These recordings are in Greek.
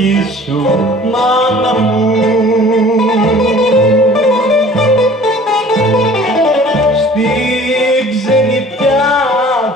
ευχή σου, μάνα μου. Στην ξενιτιά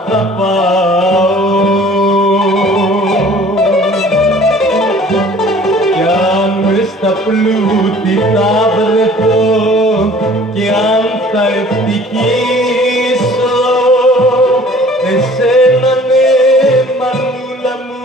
θα πάω. Κι αν μες στα πλούτη θα βρεθώ κι αν θα ευτυχήσω. Εσένα ναι μανούλα μου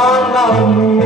μάνα μου.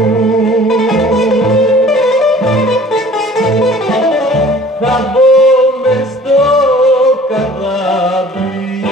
Θα μπω μες στο καράβι.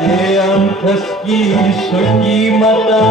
Και αν θα σκίσω κύματα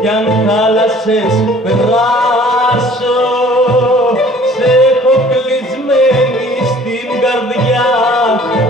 κι αν θάλασσες περάσω σε έχω κλεισμένη στην καρδιά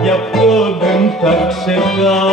γι' αυτό δεν θα ξεχάσω